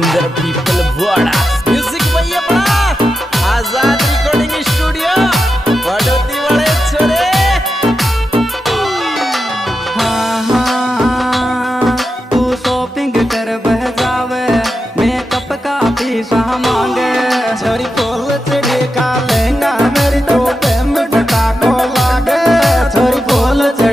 the people of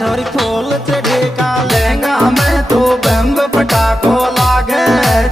छोरी फूल चढ़ेगा लहंगा में तो बम पटाखो लागे।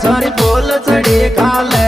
छोरी फूल चढ़ेगा ले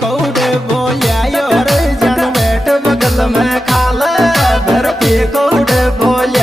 बोलिया बोलिया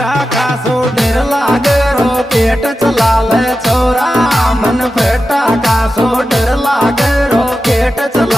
टाका सो डेर लागे रो पेट चला ले छोरा मन फेटा का सो डेर लागे रो पेट चला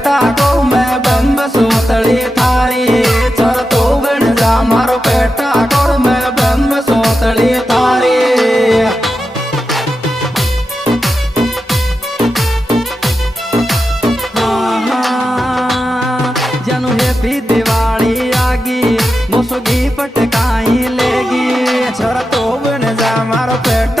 te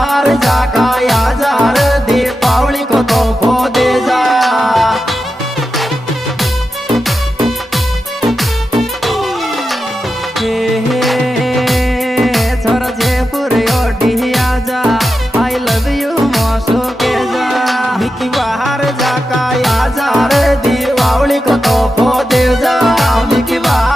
विकी बाहर